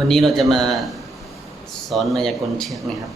วันนี้เราจะมาสอนมายากลเชือกนะครับ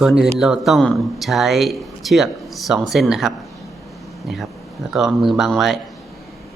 ก่อนอื่นเราต้องใช้เชือกสองเส้นนะครับนะครับ แล้วก็มือบังไว้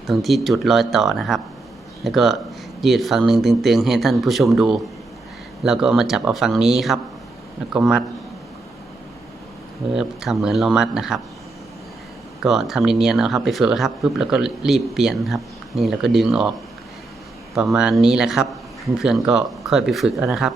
ตรงที่จุดรอยต่อนะครับ แล้วก็ยืดฝั่งหนึ่งตึงๆ ให้ท่านผู้ชมดู แล้วก็มาจับเอาฝั่งนี้ครับ แล้วก็มัดเออทำเหมือนเรามัดนะครับ ก็ทำเนียนๆนะครับไปฝึกครับปุ๊บแล้วก็รีบเปลี่ยนครับ นี่แล้วก็ดึงออกประมาณนี้แหละครับ เพื่อนๆก็ค่อยไปฝึกเอานะครับ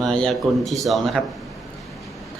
มายากลที่สองนะครับ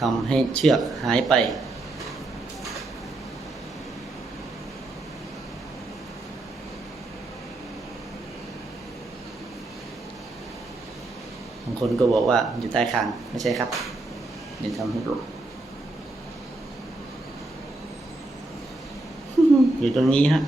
ทำให้เชือกหายไป บางคนก็บอกว่าอยู่ใต้คางไม่ใช่ครับเดี๋ยวทำให้ดูอยู่ตรงนี้ฮะ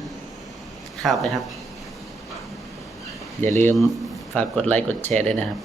ข้าวไปครับ อย่าลืมฝากกดไลค์กดแชร์ด้วยนะครับ